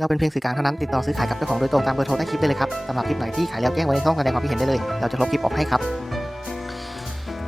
เราเป็นเพียงสื่อกลางเท่านั้นติดต่อซื้อขายกับเจ้าของโดยตรงตามเบอร์โทรใต้คลิปได้เลยครับสำหรับคลิปไหนที่ขายแล้วแจ้งไว้ในช่องแสดงความคิดเห็นได้เลย เราจะลบคลิปออกให้ครับ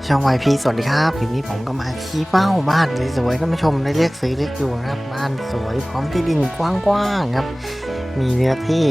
ช่องวายพีสวัสดีครับคลิปนี้ผมก็มาชี้เป้าบ้านสวยๆท่านผู้ชมได้เรียกซื้อเรียกอยู่นะครับบ้านสวยพร้อมที่ดินกว้างๆครับ มีเนื้อที่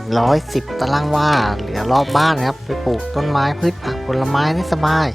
110 ตารางวาเหลือรอบบ้านนะครับไปปลูกต้นไม้พืชผักผลไม้ได้สบาย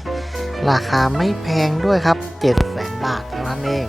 ราคาไม่แพงด้วยครับ7แสนบาทเท่านั้นเอง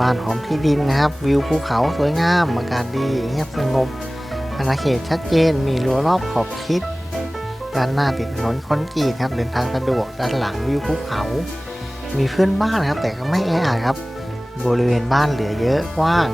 บ้านหอมที่ดินนะครับ วิวภูเขาสวยงามอากาศดีเงียบสงบอาณาเขตชัดเจนมีรั้วรอบขอบชิด ด้านหน้าติดถนนคอนกรีตครับเดินทางสะดวกด้านหลังวิวภูเขา มีเพื่อนบ้านครับ แต่ก็ไม่แออัดครับ บริเวณบ้านเหลือเยอะกว้าง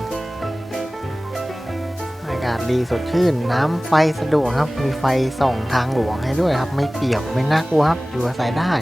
อากาศดีสดชื่น น้ำไฟสะดวกครับ มีไฟส่องทางหลวงให้ด้วยครับ ไม่เปียกไม่น่ากลัวครับอยู่อาศัยได้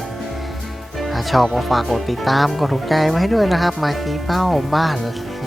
ถ้าชอบก็ฝากกดติดตามกดถูกใจไว้ให้ด้วยนะครับ มาชี้เป้าบ้าน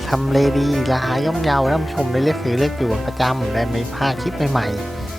ทำเลดีราคาย่อมเยาท่านผู้ชมได้เลือกซื้อเลือกอยู่เป็นประจำได้ไม่พลาดคลิปใหม่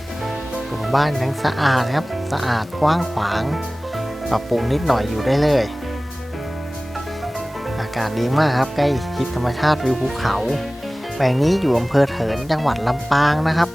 ๆตัวบ้านยังสะอาดนะครับ สะอาดกว้างขวางปรับปรุงนิดหน่อยอยู่ได้เลย อากาศดีมากครับใกล้ชิดธรรมชาติวิวภูเขาแปลงนี้อยู่อำเภอเถินจังหวัดลำปางนะครับ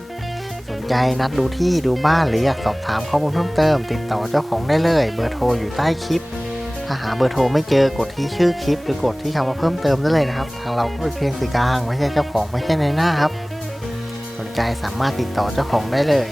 สนใจนัดดูที่ดูบ้านหรืออยากสอบถามข้อมูลเพิ่มเติม ติดต่อเจ้าของได้เลย เบอร์โทรอยู่ใต้คลิป ถ้าหาเบอร์โทรไม่เจอกดที่ชื่อคลิป หรือกดที่คำว่าเพิ่มเติมได้เลยนะครับ ทางเราก็เป็นเพียงสื่อกลางไม่ใช่เจ้าของไม่ใช่ในหน้าครับ สนใจสามารถติดต่อเจ้าของได้เลย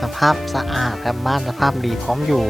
สภาพสะอาดครับบ้านสภาพดีพร้อมอยู่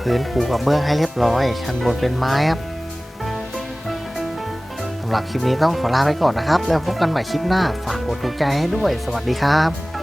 พื้นปูกระเบื้องให้เรียบร้อยชั้นบนเป็นไม้ครับสำหรับคลิปนี้ต้องขอลาไปก่อนนะครับ แล้วพบกันใหม่คลิปหน้าฝากกดถูกใจให้ด้วย สวัสดีครับ